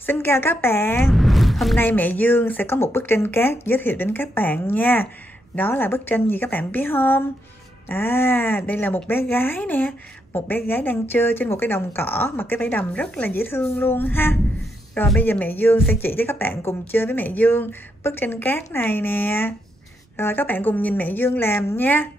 Xin chào các bạn. Hôm nay mẹ Dương sẽ có một bức tranh cát giới thiệu đến các bạn nha. Đó là bức tranh gì các bạn biết không? À, đây là một bé gái nè. Một bé gái đang chơi trên một cái đồng cỏ Mặc cái váy đầm rất là dễ thương luôn ha. Rồi bây giờ mẹ Dương sẽ chỉ cho các bạn cùng chơi với mẹ Dương Bức tranh cát này nè. Rồi các bạn cùng nhìn mẹ Dương làm nha.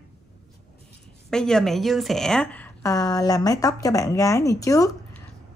Bây giờ mẹ Dương sẽ à, làm mái tóc cho bạn gái này trước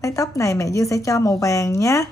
mái tóc này mẹ Dương sẽ cho màu vàng nhé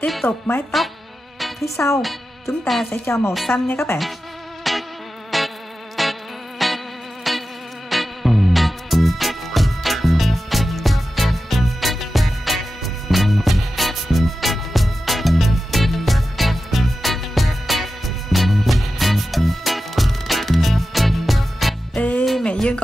tiếp tục mái tóc phía sau, chúng ta sẽ cho màu xanh nha các bạn.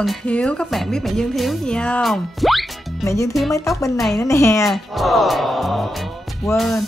Còn thiếu. Các bạn biết mẹ Dương thiếu gì không? Mẹ Dương thiếu mái tóc bên này nữa nè. Quên.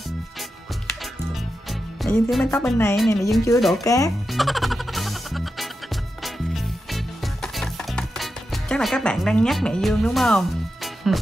Mẹ Dương thiếu mái tóc bên này nè mẹ Dương chưa đổ cát. Chắc là các bạn đang nhắc mẹ Dương đúng không?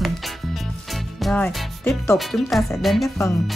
Rồi tiếp tục chúng ta sẽ đến cái phần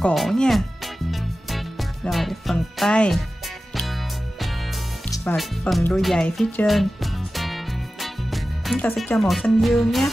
cổ nha. Rồi phần tay và phần đôi giày phía trên chúng ta sẽ cho màu xanh dương nhé.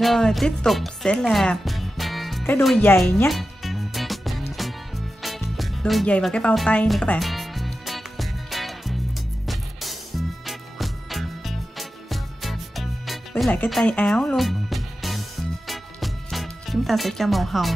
Rồi, tiếp tục sẽ là cái đuôi giày nhé. Đuôi giày và cái bao tay này các bạn. Với lại cái tay áo luôn. Chúng ta sẽ cho màu hồng.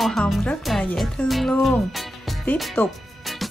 Màu hồng rất là dễ thương luôn. Tiếp tục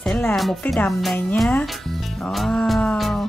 sẽ là một cái đầm này nha. Wow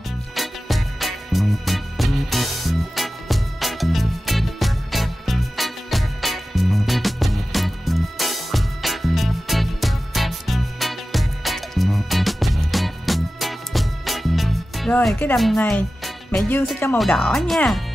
rồi, cái đầm này mẹ Dương sẽ cho màu đỏ nha.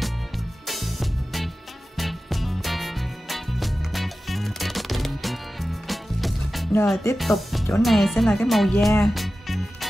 Rồi tiếp tục, chỗ này sẽ là cái màu da.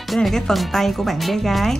Cái này là cái phần tay của bạn bé gái.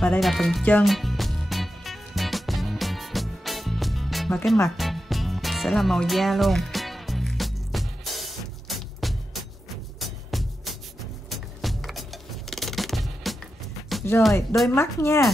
Và đây là phần chân. Và cái mặt sẽ là màu da luôn. Rồi, đôi mắt nha.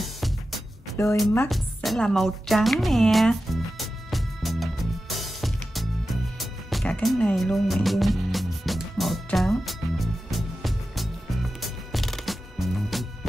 Đôi mắt sẽ là màu trắng nè. Cả cái này luôn, mẹ dương màu trắng.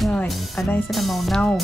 Rồi, ở đây sẽ là màu nâu.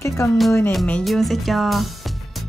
Cái con ngươi này mẹ dương sẽ cho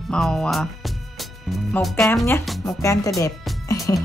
màu à, màu cam nhé, màu cam cho đẹp.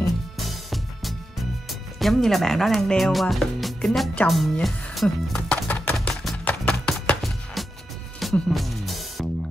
Giống như là bạn đó đang đeo à, kính áp tròng vậy.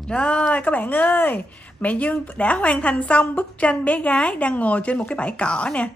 Rồi, các bạn ơi mẹ Dương đã hoàn thành xong bức tranh bé gái đang ngồi trên một cái bãi cỏ nè.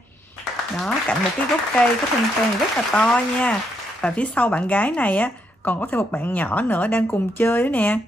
Đó, cạnh một cái gốc cây cái thân cây rất là to nha. Và phía sau bạn gái này á, còn có thêm một bạn nhỏ nữa đang cùng chơi nữa nè.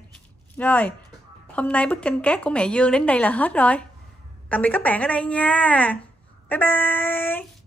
Rồi, hôm nay bức tranh cát của mẹ Dương đến đây là hết rồi. Tạm biệt các bạn ở đây nha. Bye bye.